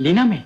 ലീനാമേ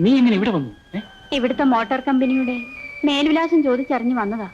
നീ എങ്ങനെ ഇവിടെ വന്നു? ഇവിടുത്തെ മോട്ടോർ കമ്പനിയുടെ മേൽവിലാസം ചോദിച്ചറിഞ്ഞു വന്നതാ.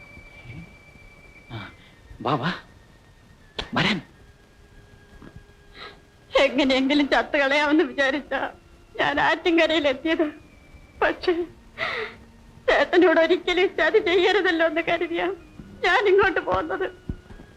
ആ, വാ വാ. വരാൻ. എങ്ങനെയെങ്കിലും ചത്തുകളയാമെന്ന് വിചാരിച്ച ഞാൻ ആറ്റിൻകരയിൽ എത്തിയത്. പക്ഷേ ചേട്ടനോട് ഒരിക്കലും ചതി ചെയ്യരുതല്ലോ എന്ന് കരുതിയാ ഞാൻ ഇങ്ങോട്ട് പോകുന്നത്.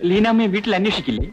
ലീനാമ്മയെ വീട്ടിൽ അന്വേഷിക്കില്ലേ?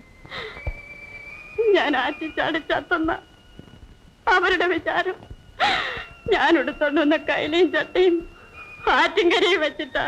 ഞാൻ ആറ്റിച്ചാടി ചത്തുന്ന അവരുടെ വിചാരം ഞാൻ എടുത്തോണ്ടുവന്ന കൈലയും ചട്ടയും ആറ്റിങ്കരയും വെച്ചിട്ടാ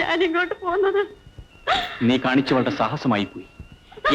ഞാൻ ഇങ്ങോട്ട് പോകുന്നത് നീ കാണിച്ചു വളരെ സാഹസമായി പോയി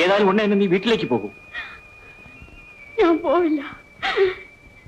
ഏതായാലും ഉണ്ണ എന്നെ നീ വീട്ടിലേക്ക് പോകൂ. ഞാൻ പോവില്ല.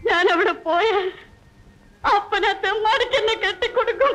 ഞാൻ അവിടെ പോയാൽ അപ്പനെ തെമ്മാടിക്കെന്നെ കെട്ടിക്കൊടുക്കും.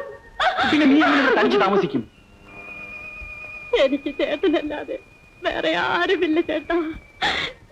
പിന്നെ നീ എങ്ങനെ ഇവിടെ തനിച്ച് താമസിക്കും. എനിക്ക് ചേട്ടനല്ലാതെ വേറെ ആരുമില്ല ചേട്ടാ.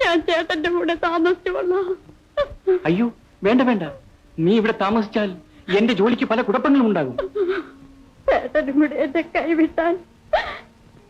ഞാൻ ചേട്ടന്റെ കൂടെ താമസിച്ചു കൊള്ളാം. അയ്യോ വേണ്ട വേണ്ട. നീ ഇവിടെ താമസിച്ചാൽ എന്റെ ജോലിക്ക് പല കുഴപ്പങ്ങളും ഉണ്ടാകും. ചേട്ടനും കൂടെ എന്നെ കൈവിട്ടാൽ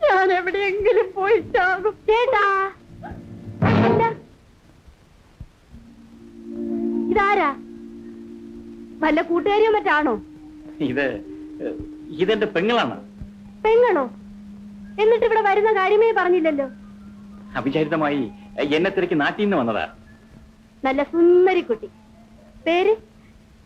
ഞാൻ എവിടെയെങ്കിലും പോയി ചാകും ചേട്ടാ ഇതാരാ? വല്ല കൂട്ടുകാരിയോ മറ്റാണോ? ഇത് ഇതെന്റെ പെങ്ങളാണ്. പെങ്ങളോ? എന്നിട്ട് ഇവിടെ വരുന്ന കാര്യമേ പറഞ്ഞില്ലല്ലോ. അവിചാരിതമായി എന്നെ തിരക്ക് നാട്ടിൽ നിന്ന് വന്നതാ. നല്ല സുന്ദരി കുട്ടി. പേര്?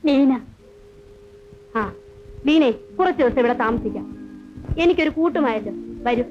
ലീന. ആ ലീനെ കുറച്ച് ദിവസം ഇവിടെ താമസിക്കാം. എനിക്കൊരു കൂട്ടുമായല്ലോ വരൂ.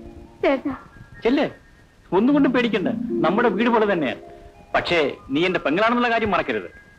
ചേട്ടാ. ചെല്ലേ? ഒന്നും കൊണ്ടും പേടിക്കണ്ട. നമ്മുടെ വീട് പോലെ തന്നെയാണ് പക്ഷേ നീ എന്റെ പെങ്ങളാണെന്നുള്ള കാര്യം മറക്കരുത്.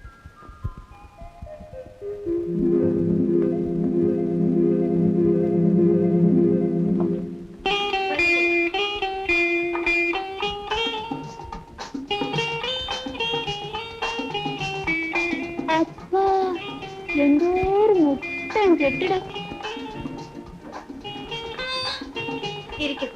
ഇരിക്കും.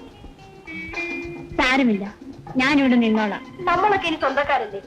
സാരമില്ല. ഞാനിവിടെ നിന്നോളാം. നമ്മളൊക്കെ ഇനി സ്വന്തക്കാരല്ലേ?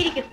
ഇരിക്കും.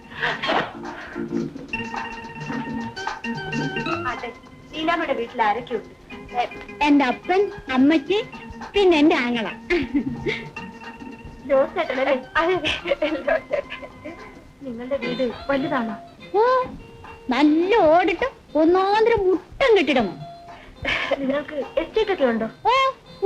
അതെ ലീലാമ്മയുടെ വീട്ടിൽ ആരൊക്കെയുണ്ട്? എന്റെ അപ്പൻ അമ്മച്ചി പിന്നെ എന്റെ ആങ്ങള. ജോസേട്ടനല്ലേ? നിങ്ങളുടെ വീട് വലുതാണോ? ഓ നല്ല ഓടിട്ട് ഒന്നാന്തരം മുട്ടം കെട്ടിടമോ നിങ്ങൾക്ക് എസ്റ്റേറ്റ് ഒക്കെ ഉണ്ടോ? ഓ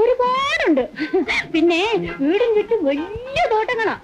ഒരുപാടുണ്ട്. പിന്നെ വീടും ചുറ്റും വലിയ തോട്ടങ്ങളാ.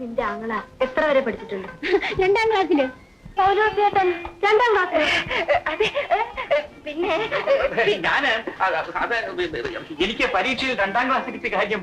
നിന്റെ ആങ്ങള എത്ര വരെ പഠിച്ചിട്ടുണ്ട്? രണ്ടാം ക്ലാസ്സിൽ. പൗലോസേട്ടൻ രണ്ടാം പിന്നെ എനിക്ക് പരീക്ഷയിൽ രണ്ടാം ക്ലാസ് കിട്ടിയ കാര്യം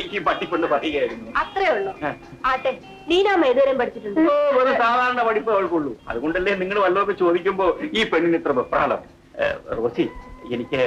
എനിക്ക് പട്ടിക്കൊണ്ട് പറയുകയായിരുന്നു. അത്രേ ഉള്ളൂ. ആട്ടെ നീനാമ്മ ഏതുവരെയും പഠിച്ചിട്ടുണ്ട്? ഓ, സാധാരണ പഠിപ്പ് അവൾക്കുള്ളൂ അതുകൊണ്ടല്ലേ നിങ്ങൾ വല്ലതൊക്കെ ചോദിക്കുമ്പോ ഈ പെണ്ണിന് ഇത്ര വെപ്രാളം. ഏ, റോസി എനിക്ക്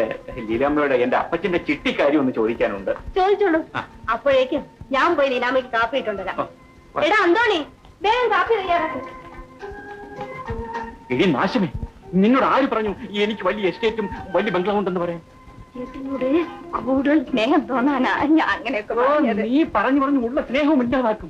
ലീലാമ്മയുടെ എന്റെ അപ്പച്ചന്റെ ചിട്ടി കാര്യം ഒന്ന് ചോദിക്കാനുണ്ട്. ചോദിച്ചോളൂ. അപ്പോഴേക്കും ഞാൻ പോയി ലീലാമ്മയ്ക്ക് കാപ്പി ഇട്ടുണ്ടരാം എടാ അന്തോണി വേഗം കാപ്പി എടി നാശമേ നിന്നോട് ആര് പറഞ്ഞു എനിക്ക് വലിയ എസ്റ്റേറ്റും വലിയ ബംഗ്ലാവ് ഉണ്ടെന്ന് പറയാൻ? കൂടുതൽ സ്നേഹം തോന്നാനാ ഞാൻ അങ്ങനെയൊക്കെ നീ പറഞ്ഞു പറഞ്ഞു ഉള്ള സ്നേഹവും ഇല്ലാതാക്കും.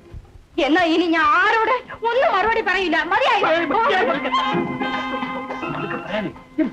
എന്നാ ഇനി ഞാൻ ആരോട് ഒന്നും മറുപടി പറയില്ല. മതിയായി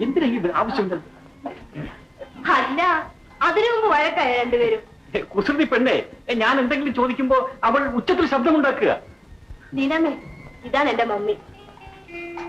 എന്തിനാ ഈ ആവശ്യമുണ്ടത് അല്ല അതിനു മുമ്പ് വഴക്കായ രണ്ടുപേരും? കുസൃതി പെണ്ണേ ഞാൻ എന്തെങ്കിലും ചോദിക്കുമ്പോ അവൾ ഉച്ചത്തിൽ ശബ്ദമുണ്ടാക്കുക. നിനമേ ഇതാണ് എന്റെ മമ്മി.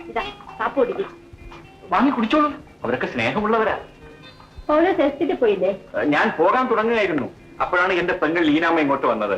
ഇതാ കാപ്പ് കുടിക്കും. വാങ്ങി കുടിച്ചോളൂ. അവരൊക്കെ സ്നേഹമുള്ളവരാ. ഓരോ ടെസ്റ്റിട്ട് പോയില്ലേ? ഞാൻ പോകാൻ തുടങ്ങുകയായിരുന്നു. അപ്പോഴാണ് എന്റെ പെങ്ങൾ ലീനാമ്മ ഇങ്ങോട്ട് വന്നത്.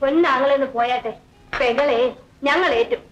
പൊന്നാങ്ങളെന്ന് പോയാട്ടെ പെങ്ങളെ ഞങ്ങൾ ഏറ്റും.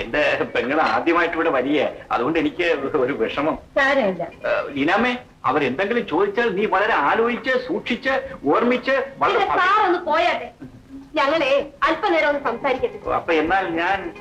എന്റെ പെങ്ങൾ ആദ്യമായിട്ട് ഇവിടെ വരിക അതുകൊണ്ട് എനിക്ക് ഒരു വിഷമം. സാരമില്ല. ലീനാമ്മേ അവരെന്തെങ്കിലും ചോദിച്ചാൽ നീ വളരെ ആലോചിച്ച് സൂക്ഷിച്ച് ഓർമ്മിച്ച് വളരെ പോയാട്ടെ. ഞങ്ങളെ അല്പനേരം ഒന്ന് സംസാരിക്കട്ടെ. അപ്പൊ എന്നാൽ ഞാൻ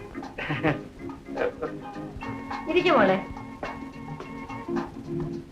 ഇരിക്കുമോളെ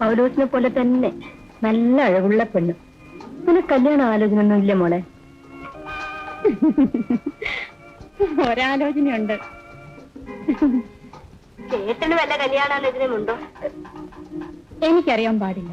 പൗലോസിനെ പോലെ തന്നെ നല്ല അഴകുള്ള പെണ്ണ്. നിനക്ക് കല്യാണ ആലോചന ഒന്നും ഇല്ല മോളെ? ഒരാലോചനയുണ്ട്. ചേട്ടന് വല്ല കല്യാണാലോചനയുണ്ടോ എനിക്കറിയാൻ പാടില്ല.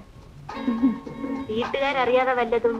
വീട്ടുകാരറിയാതെ വല്ലതും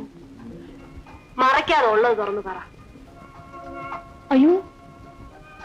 മറയ്ക്കാതെ ഉള്ളത് തുറന്നു പറ. അയ്യോ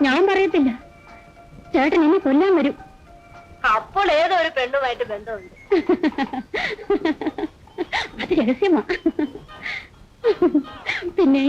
ഞാൻ പറയത്തില്ല. ചേട്ടൻ എന്നെ കൊല്ലാൻ വരും. അപ്പോൾ ഏതോ ഒരു പെണ്ണുമായിട്ട് ബന്ധമുണ്ട്. അത് രഹസ്യമാ. പിന്നെ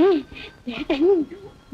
ചേട്ടൻ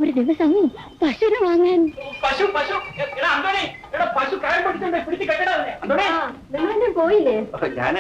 ഒരു ദിവസം പശുവിനെ വാങ്ങാൻ പശു പശു എടാ അന്തോണി എടാ പശു കായം പിടിച്ചിട്ടുണ്ട് പിടിച്ച് കെട്ടടാ അതിനെ. അന്തോണി നിങ്ങളെന്നെ പോയില്ലേ ഞാൻ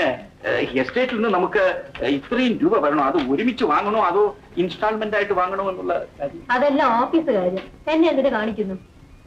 എസ്റ്റേറ്റിൽ നിന്ന് നമുക്ക് ഇത്രയും രൂപ വരണോ? അത് ഒരുമിച്ച് വാങ്ങണോ? അതോ ഇൻസ്റ്റാൾമെന്റ് ആയിട്ട് വാങ്ങണോ എന്നുള്ള കാര്യം? അതെല്ലാം ഓഫീസ് കാര്യം. എന്നെ എന്തിനു കാണിക്കുന്നു?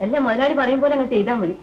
എല്ലാം മുതലാളി പറയും പോലെ അങ്ങ് ചെയ്താൽ മതി.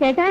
ചേട്ടാ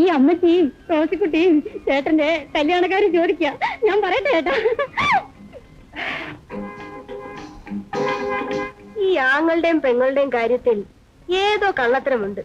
ഈ അമ്മച്ചിയും റോസിക്കുട്ടിയും ചേട്ടന്റെ കല്യാണക്കാരും ചോദിക്കുക ഞാൻ പറയട്ടെ ചേട്ടാ? ഈ ആങ്ങളുടെയും പെങ്ങളുടെയും കാര്യത്തിൽ ഏതോ കള്ളത്തരമുണ്ട്.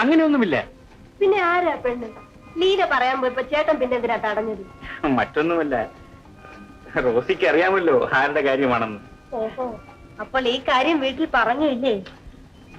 അങ്ങനെയൊന്നുമില്ല. പിന്നെ ആരാ പെണ്ണ്? ലീല പറയാൻ പോയപ്പോ ചേട്ടൻ പിന്നെ എന്തിനാ തടഞ്ഞത്? മറ്റൊന്നുമല്ല. റോസിക്ക് അറിയാമല്ലോ ആരുടെ കാര്യമാണെന്ന്. ഓഹോ. അപ്പോൾ ഈ കാര്യം വീട്ടിൽ പറഞ്ഞു ഇല്ലേ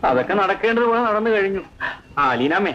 അതൊക്കെ നടക്കേണ്ടതുപോലെ നടന്നു കഴിഞ്ഞു. ആ ലീനാമേ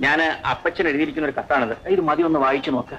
ഞാൻ അപ്പച്ചൻ എഴുതിയിരിക്കുന്ന ഒരു കത്താണിത്. ഇത് മതി ഒന്ന് വായിച്ചു നോക്ക.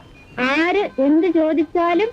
ആര് എന്ത് ചോദിച്ചാലും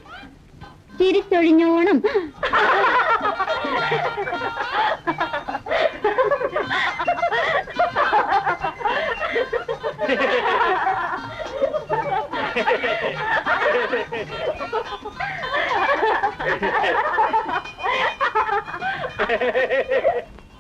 ചിരിച്ചൊഴിഞ്ഞോണം.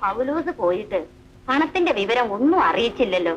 പൗലൂസ് പോയിട്ട് പണത്തിന്റെ വിവരം ഒന്നും അറിയിച്ചില്ലല്ലോ.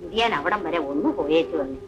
ഇന്ത്യൻ അവിടം വരെ ഒന്നു പോയേച്ചു വന്നു.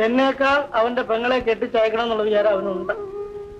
എന്നേക്കാൾ അവന്റെ പെങ്ങളെ കെട്ടിച്ചയക്കണം എന്നുള്ള വിചാരം അവനുണ്ട്.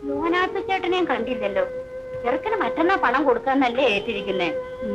ലോനാത്ത ചേട്ടനെയും കണ്ടില്ലല്ലോ. ചെറുക്കന് മറ്റന്നാ പണം കൊടുക്കാന്നല്ലേ ഏറ്റിരിക്കുന്നേ?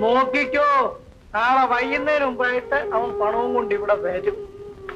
നോക്കിക്കോ. നാളെ വൈകുന്നേരം മുമ്പായിട്ട് അവൻ പണവും കൊണ്ട് ഇവിടെ വരും.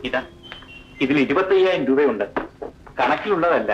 ഇതാ ഇതിൽ ഇരുപത്തി അയ്യായിരം രൂപയുണ്ട്. കണക്കിലുള്ളതല്ല.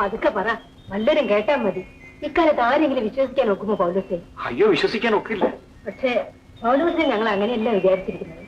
അതൊക്കെ പറ. വല്ലരും കേട്ടാ മതി. ഇക്കാലത്ത് ആരെങ്കിലും വിശ്വസിക്കാൻ ഒക്കുമോ പൗലോസെ? അയ്യോ വിശ്വസിക്കാൻ ഒക്കില്ല. പക്ഷേ പൗലോസിനെ ഞങ്ങൾ അങ്ങനെയല്ല വിചാരിച്ചിരിക്കുന്നത്.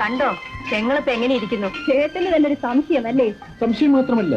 കണ്ടോ? പെങ്ങളിപ്പോ എങ്ങനെ ഇരിക്കുന്നു? ചേട്ടന് തന്നെ ഒരു സംശയം അല്ലേ സംശയം മാത്രമല്ല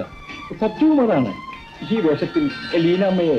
സത്യവും അതാണ്. ഈ വേഷത്തിൽ ലീനാമ്മയെ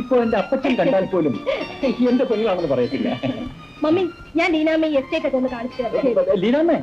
ഇപ്പൊ എന്റെ അപ്പച്ചൻ കണ്ടാൽ പോലും എന്റെ പെങ്ങളാണെന്ന് പറയത്തില്ല. മമ്മി ഞാൻ ലീനാമ്മയെ എസ്റ്റേറ്റ് ഒക്കെ ഒന്ന് കാണിച്ചു തരാം. ലീനാമ്മേ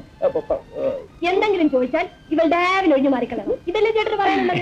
എന്തെങ്കിലും ചോദിച്ചാൽ ഇവൾ ഡാവിൽ ഒഴിഞ്ഞു മാറിക്കളണം ഇതല്ലേ ചേട്ടന് പറയാനുള്ളത്?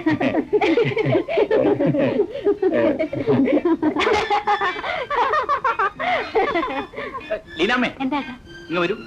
ലീനാമ്മ എന്താ? ഇങ്ങ് വരൂ.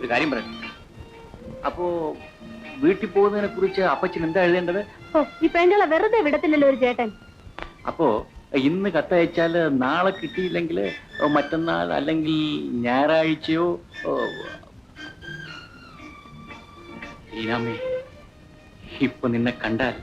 ഒരു കാര്യം പറയാം അപ്പോ വീട്ടിൽ പോകുന്നതിനെ കുറിച്ച് അപ്പച്ചൻ എന്താ എഴുതേണ്ടത്? ഓ ഈ പെണ്ണുകളെ വെറുതെ വിടത്തില്ലല്ലോ ഒരു ചേട്ടൻ. അപ്പോ ഇന്ന് കത്തയച്ചാൽ നാളെ കിട്ടിയില്ലെങ്കിൽ മറ്റന്നാൾ അല്ലെങ്കിൽ ഞായറാഴ്ചയോ ഇപ്പൊ നിന്നെ കണ്ടാൽ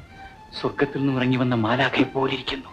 സ്വർഗത്തിൽ നിന്ന് ഇറങ്ങി വന്ന മാലാഖയെ പോലിരിക്കുന്നു.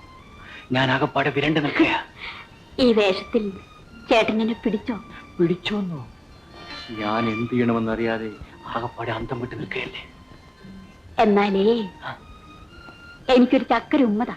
ഞാൻ ആകപ്പാടെ വിരണ്ടു നിൽക്കുക ഈ വേഷത്തിൽ ചേട്ടനെ പിടിച്ചോ? പിടിച്ചോന്നോ? ഞാൻ എന്ത് ചെയ്യണമെന്നറിയാതെ ആകപ്പാടെ അന്തം വിട്ട് നിൽക്കുകയല്ലേ? എന്നാലേ എനിക്കൊരു ചക്കര ഉമ്മതാ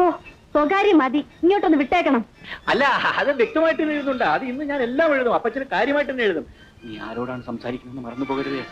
ഓ സ്വകാര്യം മതി. ഇങ്ങോട്ടൊന്ന് വിട്ടേക്കണം. അല്ല അത് വ്യക്തമായിട്ട് തന്നെ എഴുതുന്നുണ്ട്. അത് ഇന്ന് ഞാൻ എല്ലാം എഴുതും. അപ്പച്ചന് കാര്യമായിട്ട് തന്നെ എഴുതും. നീ ആരോടാണ് സംസാരിക്കുന്നത് മറന്നു പോകരുതേ.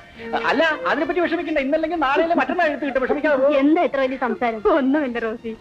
അല്ല അതിനെപ്പറ്റി വിഷമിക്കണ്ട. ഇന്നല്ലെങ്കിൽ നാളെ മറ്റന്നാൾ എഴുത്ത് കിട്ടും. വിഷമിക്കാതെ എന്താ ഇത്ര വലിയ സംസാരം? ഒന്നുമില്ല റോസി.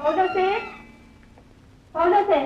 പൗലോസേ? പൗലോസേ?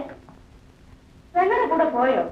പെങ്ങളുടെ കൂടെ പോയോ?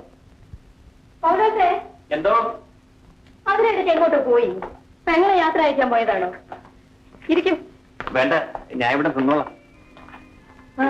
പൗലോസേ എന്തോ? എങ്ങോട്ട് പോയി? പെങ്ങളെ യാത്ര അയക്കാൻ പോയതാണോ? ഇരിക്കും. വേണ്ട ഞാൻ ഇവിടെ നിന്നോളാം. ആ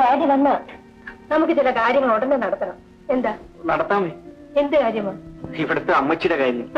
ഡാഡി വന്ന നമുക്ക് ചില കാര്യങ്ങൾ ഉടനെ നടത്തണം. എന്താ? നടത്താമേ എന്ത് കാര്യമാ? ഇവിടുത്തെ അമ്മച്ചിയുടെ കാര്യം.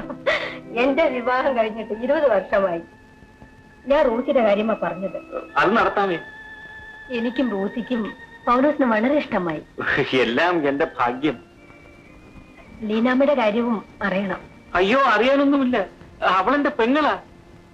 എന്റെ വിവാഹം കഴിഞ്ഞിട്ട് ഇരുപത് വർഷമായി. ഞാൻ റോസിയുടെ കാര്യമാ പറഞ്ഞത്. അത് നടത്താമേ എനിക്കും റോസിക്കും പൗലോസിനും വളരെ ഇഷ്ടമായി. എല്ലാം എന്റെ ഭാഗ്യം. ലീനാമ്മയുടെ കാര്യവും അറിയണം. അയ്യോ അറിയാനൊന്നുമില്ല. അവളെന്റെ പെങ്ങളാ.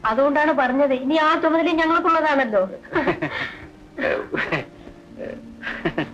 അതുകൊണ്ടാണ് പറഞ്ഞത് ഇനി ആ ചുമതല ഞങ്ങൾക്കുള്ളതാണല്ലോ.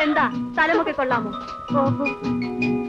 എന്താ? സ്ഥലമൊക്കെ കൊള്ളാമോ?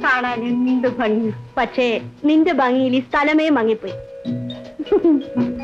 കാണാൻ എന്ത് ഭംഗി. പക്ഷേ നിന്റെ ഭംഗിയിൽ ഈ സ്ഥലമേ മങ്ങിപ്പോയി.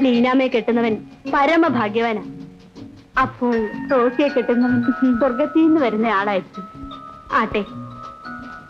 ലീനാമയെ കെട്ടുന്നവൻ പരമഭാഗ്യവാനാ. അപ്പോൾ റോസിയെ കെട്ടുന്നവൻ സ്വർഗത്തിൽ നിന്ന് വരുന്ന ആളായിരിക്കും. ആട്ടെ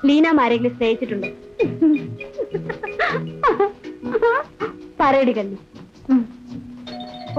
ലീനാമ ആരെങ്കിലും സ്നേഹിച്ചിട്ടുണ്ടോ? പറയടി കണ്ണു.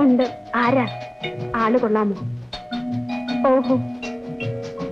ഉണ്ട്. ആരാ? ആൾ കൊള്ളാമോ? ഓഹോ.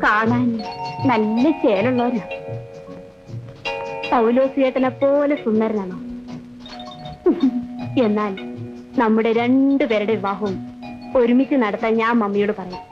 കാണാൻ നല്ല ചേലുള്ളവരാ പൗലോസിയേട്ടനെ പോലെ സുന്ദരനാണോ? എന്നാൽ നമ്മുടെ രണ്ടുപേരുടെ വിവാഹവും ഒരുമിച്ച് നടത്താൻ ഞാൻ മമ്മിയോട് പറയാം.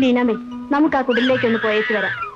ലീനമേ നമുക്ക് ആ കുടിലേക്ക് ഒന്ന് പോയേച്ച് വരാം.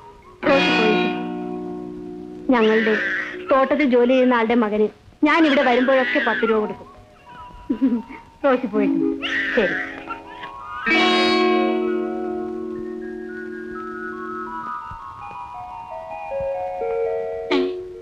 ഞങ്ങളുടെ തോട്ടത്തിൽ ജോലി ചെയ്യുന്ന ആളുടെ മകന് ഞാൻ ഇവിടെ വരുമ്പോഴൊക്കെ പത്ത് രൂപ കൊടുക്കും. റോസി പോയിട്ട് ശരി.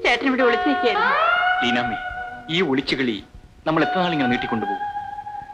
ചേട്ടൻ ഇവിടെ വിളിച്ചിരിക്കുകയായിരുന്നു ലീനാമ്മേ ഈ ഒളിച്ചുകളി നമ്മൾ എത്ര നാളിങ്ങനെ നീട്ടിക്കൊണ്ടുപോകും?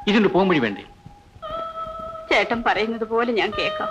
ഇതിന്റെ പോകുമ്പഴി വേണ്ടേ? ചേട്ടൻ പറയുന്നത് പോലെ ഞാൻ കേൾക്കാം.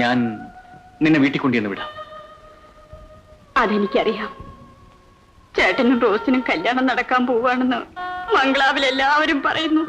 ഞാൻ നിന്നെ വീട്ടിൽ കൊണ്ടുവന്ന് വിടാം. അതെനിക്കറിയാം. ചേട്ടനും റോസിനും കല്യാണം നടക്കാൻ പോവാണെന്ന് മംഗളാവിൽ എല്ലാവരും പറയുന്നു.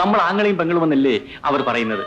നമ്മൾ ആങ്ങളെയും പെങ്ങളും എന്നല്ലേ അവർ പറയുന്നത്?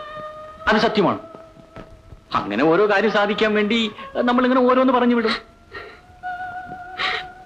അത് സത്യമാണ്. അങ്ങനെ ഓരോ കാര്യം സാധിക്കാൻ വേണ്ടി നമ്മൾ ഇങ്ങനെ ഓരോന്ന് പറഞ്ഞു വിടും.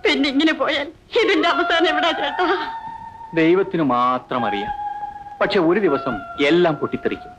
പിന്നെ ഇങ്ങനെ പോയാൽ ഇതിന്റെ അവസാനം എവിടാ ചേട്ടാ? ദൈവത്തിന് മാത്രം അറിയാം. പക്ഷെ ഒരു ദിവസം എല്ലാം പൊട്ടിത്തെറിക്കും.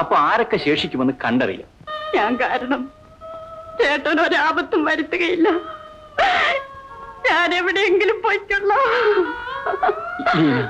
അപ്പൊ ആരൊക്കെ ശേഷിക്കുമെന്ന് കണ്ടറിയാം. ഞാൻ കാരണം ചേട്ടൻ ഒരാപത്തും വരുത്തുകയില്ല. ഞാൻ എവിടെയെങ്കിലും പോയിക്കൊള്ളാം കരയാതില്ല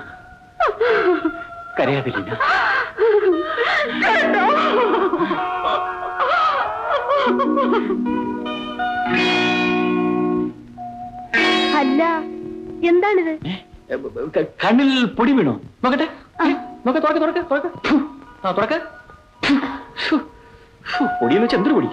കരയാതെ ലീന അല്ല എന്താണിത്? കണ്ണിൽ പൊടി വീണോ? നോക്കട്ടെ. നോക്ക തുറക്ക തുറക്ക തുറക്ക. ആ തുറക്ക. പൊടിയെന്ന് വെച്ചാൽ എന്തൊരു പൊടി?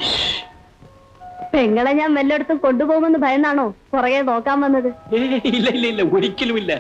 പെങ്ങളെ ഞാൻ വല്ലയിടത്തും കൊണ്ടുപോകുമെന്ന് ഭയന്നാണോ പുറകെ നോക്കാൻ വന്നത്? ഇല്ല ഇല്ല ഇല്ല ഒരിക്കലും ഇല്ല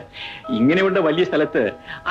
ഇങ്ങനെയുള്ള വലിയ സ്ഥലത്ത്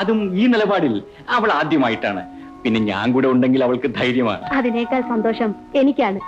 അതും ഈ നിലപാടിൽ അവൾ ആദ്യമായിട്ടാണ്. പിന്നെ ഞാൻ കൂടെ ഉണ്ടെങ്കിൽ അവൾക്ക് ധൈര്യമാണ്. അതിനേക്കാൾ സന്തോഷം എനിക്കാണ്.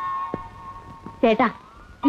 ചേട്ടാ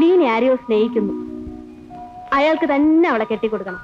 ലീനെ ആരെയോ സ്നേഹിക്കുന്നു. അയാൾക്ക് തന്നെ അവളെ കെട്ടിക്കൊടുക്കണം.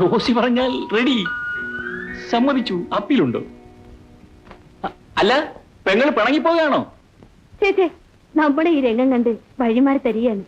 റോസി പറഞ്ഞാൽ റെഡി. സമ്മതിച്ചു. അപ്പീലുണ്ടോ? അല്ല പെങ്ങൾ പിണങ്ങിപ്പോവുകയാണോ ചേച്ചേ നമ്മുടെ ഈ രംഗം കണ്ട് വഴിമാറി തരികയാണ്.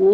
ഓ.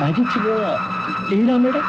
മരിച്ചുപോയ ലീലാമ്മയുടെ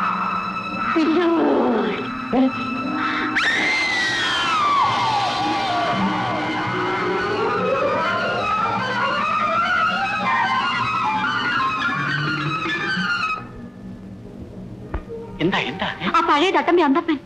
പഴയ തട്ടമ്പി അന്തപ്പൻ.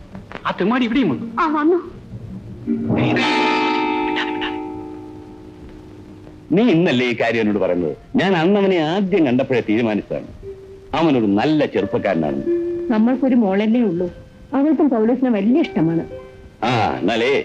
ആ തെമ്മാടി ഇവിടെയും വന്നു. ആ വന്നു. നീ ഇന്നല്ലേ ഈ കാര്യം എന്നോട് പറയുന്നത്? ഞാൻ അന്നവനെ ആദ്യം കണ്ടപ്പോഴേ തീരുമാനിച്ചതാണ്. അവനൊരു നല്ല ചെറുപ്പക്കാരനാണ്. നമ്മൾക്കൊരു മോളല്ലേ ഉള്ളൂ. അവൾക്കും പൗലോസിനെ വലിയ ഇഷ്ടമാണ്. ആ എന്നാലേ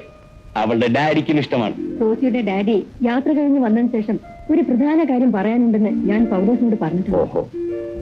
അവളുടെ ഡാഡിക്കും ഇഷ്ടമാണ്. റോസിയുടെ ഡാഡി യാത്ര കഴിഞ്ഞ് വന്നതിന് ശേഷം ഒരു പ്രധാന കാര്യം പറയാനുണ്ടെന്ന് ഞാൻ പൗലോസിനോട് പറഞ്ഞിട്ടുണ്ട്. ഓഹോ.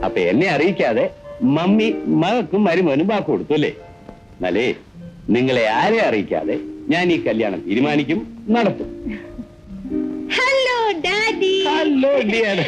അപ്പൊ എന്നെ അറിയിക്കാതെ മമ്മി മകക്കും മരുമോനും വാക്ക് കൊടുത്തു അല്ലേ? എന്നാലേ നിങ്ങളെ ആരെ അറിയിക്കാതെ ഞാൻ ഈ കല്യാണം തീരുമാനിക്കും നടത്തും. ഹലോ ഡാഡി ഹലോ ഡിയർ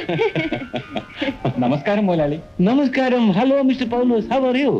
നമസ്കാരം മുതലാളി നമസ്കാരം. Hello mister Paulose. How are you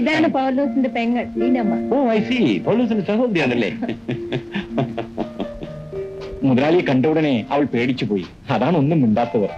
ഇതാണ് പൗലോസിന്റെ പെങ്ങൾ ലീനമ്മ ഓ ഐ സി പൗലോസിന്റെ സഹോദരിയാണല്ലേ? മുതലാളിയെ കണ്ട ഉടനെ അവൾ പേടിച്ചു പോയി അതാണ് ഒന്നും മിണ്ടാത്തവർ.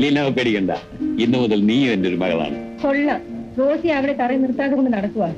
ലീന പേടിക്കണ്ട. ഇന്നു മുതൽ നീയും എന്റെ ഒരു മകളാണ്. കൊള്ളാം. റോസി അവിടെ തറയിൽ നിർത്താതെ കൊണ്ട് നടക്കുക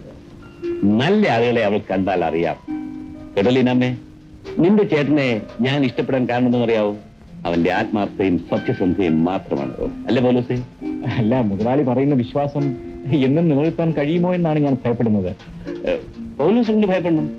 നല്ല ആളുകളെ അവൾ കണ്ടാൽ അറിയാം. കെടലിനമ്മേ ലീനാമ്മേ നിന്റെ ചേട്ടനെ ഞാൻ ഇഷ്ടപ്പെടാൻ കാരണം അറിയാവോ? അവന്റെ ആത്മാർത്ഥയും സത്യസന്ധയും മാത്രമാണ്. അല്ലേ പോലീസേ? അല്ല മുതലാളി പറയുന്ന വിശ്വാസം എന്നും നിലനിർത്താൻ കഴിയുമോ എന്നാണ് ഞാൻ ഭയപ്പെടുന്നത്. പോലീസിന് ഭയപ്പെടണം?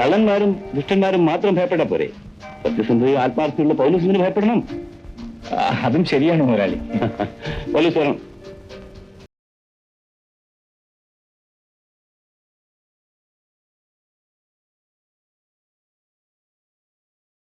കള്ളന്മാരും ദുഷ്ടന്മാരും മാത്രം ഭയപ്പെടാ പോരെ. സത്യസന്ധയും ആത്മാർത്ഥയുള്ള പോലീസിന് ഭയപ്പെടണം? അതും ശരിയാണ് മുതലാളി. പോലീസ് വരണം